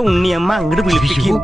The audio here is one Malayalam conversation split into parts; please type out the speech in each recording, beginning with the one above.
ഇപ്പൊ ഉണ്ണിയമ്മ അങ്ങോട്ട് വിളിപ്പിക്കും.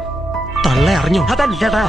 തള്ള അറിഞ്ഞോ? അതല്ലടാ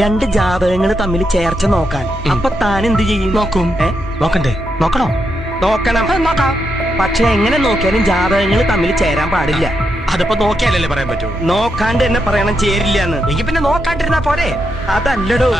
രണ്ട് ജാതകങ്ങൾ തമ്മിൽ ചേർച്ച നോക്കാൻ. അപ്പൊ താൻ എന്ത് ചെയ്യും? നോക്കും. നോക്കണ്ടേ? നോക്കണോ? നോക്കണം. നോക്കാം. പക്ഷെ എങ്ങനെ നോക്കിയാലും ജാതകങ്ങൾ തമ്മിൽ ചേരാൻ പാടില്ല. അതിപ്പോ നോക്കിയാലല്ലേ പറയാൻ പറ്റൂ? നോക്കാണ്ട് എന്നെ പറയണം ചേരില്ല എന്ന് എനിക്ക് പിന്നെ നോക്കാണ്ടിരുന്നാ പോരെ? അതല്ലടോ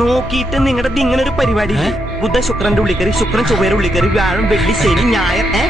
നോക്കിയിട്ട് നിങ്ങളുടെ ഇങ്ങനെ ഒരു പരിപാടി. ബുദ്ധ ബുധ ശുക്രന്റെ ഉള്ളിക്കറി ശുക്രൻ ചൊവ്വയുടെ ഉള്ളിക്കറി വ്യാഴം വെള്ളി ശനി ഞായർ ഏ?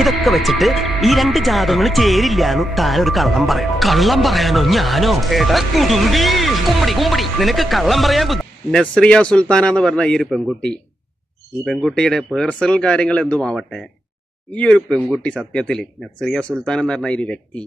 ഇതൊക്കെ വെച്ചിട്ട് ഈ രണ്ട് ജാതകങ്ങൾ ചേരില്ല എന്ന് താൻ ഒരു കള്ളം പറയണം. കള്ളം പറയാനോ? ഞാനോ? കുമ്പടി കുമ്പടി. നിനക്ക് കള്ളം പറയാൻ ബുദ്ധി- നസ്രിയ സുൽത്താന എന്ന് പറഞ്ഞ ഈ ഒരു പെൺകുട്ടി. ഈ പെൺകുട്ടിയുടെ പേഴ്സണൽ കാര്യങ്ങൾ എന്തുമാവട്ടെ ഈ ഒരു പെൺകുട്ടി സത്യത്തിൽ നസ്രിയ സുൽത്താൻ എന്ന് പറഞ്ഞ ഈ ഒരു വ്യക്തി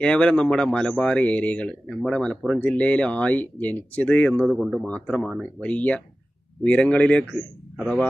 കേവലം നമ്മുടെ മലബാർ ഏരിയകൾ നമ്മുടെ മലപ്പുറം ജില്ലയിലായി ജനിച്ചത് എന്നതുകൊണ്ട് മാത്രമാണ് വലിയ ഉയരങ്ങളിലേക്ക് അഥവാ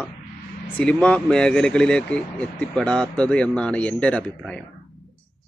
സിനിമ മേഖലകളിലേക്ക് എത്തിപ്പെടാത്തത് എന്നാണ് എന്റെ ഒരു അഭിപ്രായം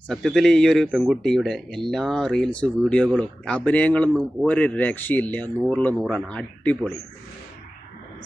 സത്യത്തിൽ ഈ ഒരു പെൺകുട്ടിയുടെ എല്ലാ റീൽസ് വീഡിയോകളും അഭിനയങ്ങളൊന്നും ഒരു രക്ഷയില്ല. നൂറിൽ നൂറാണ്. അടിപൊളി.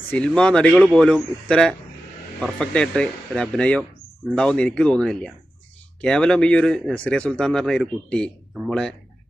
സിനിമ നടികൾ പോലും ഇത്ര പെർഫെക്റ്റായിട്ട് ഒരു അഭിനയം ഉണ്ടാവുമെന്ന് എനിക്ക് തോന്നുന്നില്ല കേവലം ഈ ഒരു നസ്രിയ സുൽത്താൻ എന്ന് പറഞ്ഞ ഒരു കുട്ടി നമ്മളെ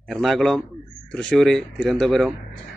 എറണാകുളം തൃശ്ശൂർ തിരുവനന്തപുരം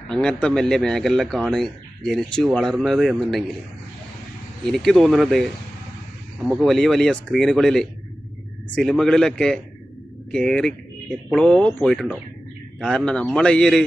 അങ്ങനത്തെ വലിയ മേഖലയിലൊക്കെയാണ് ജനിച്ചു വളർന്നത് എന്നുണ്ടെങ്കിൽ എനിക്ക് തോന്നുന്നത് നമുക്ക് വലിയ വലിയ സ്ക്രീനുകളിൽ സിനിമകളിലൊക്കെ കയറി എപ്പോഴോ പോയിട്ടുണ്ടാവും. കാരണം നമ്മളെ ഈ ഒരു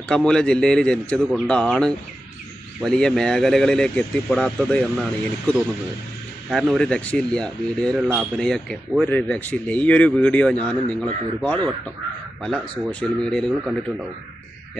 അക്കമൂല ജില്ലയിൽ ജനിച്ചത് കൊണ്ടാണ് വലിയ മേഖലകളിലേക്ക് എത്തിപ്പെടാത്തത് എന്നാണ് എനിക്ക് തോന്നുന്നത്. കാരണം ഒരു രക്ഷയില്ല വീഡിയോയിലുള്ള അഭിനയമൊക്കെ ഒരു രക്ഷയില്ല. ഈ ഒരു വീഡിയോ ഞാനും നിങ്ങളൊക്കെ ഒരുപാട് വട്ടം പല സോഷ്യൽ മീഡിയയിലും കണ്ടിട്ടുണ്ടാവും.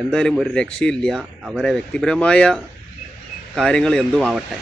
എന്തായാലും ഒരു രക്ഷയില്ല അവരെ വ്യക്തിപരമായ കാര്യങ്ങൾ എന്തും ആവട്ടെ.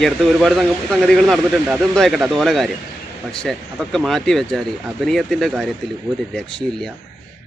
ഈ അടുത്ത് ഒരുപാട് സംഗ- സംഗതികൾ നടന്നിട്ടുണ്ട്. അതെന്തായിക്കട്ടെ അതുപോലെ കാര്യം. പക്ഷേ അതൊക്കെ മാറ്റി വെച്ചാൽ അഭിനയത്തിന്റെ കാര്യത്തിൽ ഒരു രക്ഷയില്ല.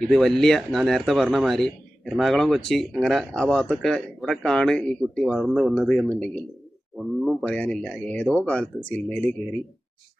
ഇത് വലിയ ഞാൻ നേരത്തെ പറഞ്ഞ മാതിരി എറണാകുളം കൊച്ചി അങ്ങനെ ആ ഭാഗത്തൊക്കെ ഇവിടേക്കാണ് ഈ കുട്ടി വളർന്നു വന്നത് എന്നുണ്ടെങ്കിൽ ഒന്നും പറയാനില്ല. ഏതോ കാലത്ത് സിനിമയിൽ കയറി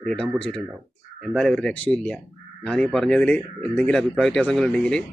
ഒരു ഇടം പിടിച്ചിട്ടുണ്ടാവും. എന്തായാലും ഒരു രക്ഷയില്ല. ഞാൻ ഈ പറഞ്ഞതിൽ എന്തെങ്കിലും അഭിപ്രായ വ്യത്യാസങ്ങളുണ്ടെങ്കിൽ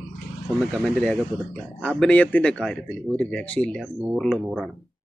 ഒന്ന് കമന്റ് രേഖപ്പെടുത്തുക. അഭിനയത്തിന്റെ കാര്യത്തിൽ ഒരു രക്ഷയില്ല. നൂറിൽ നൂറാണ്.